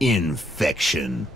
Infection.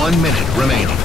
One minute remaining.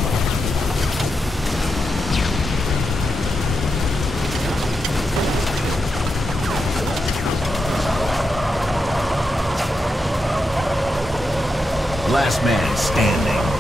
Last man standing.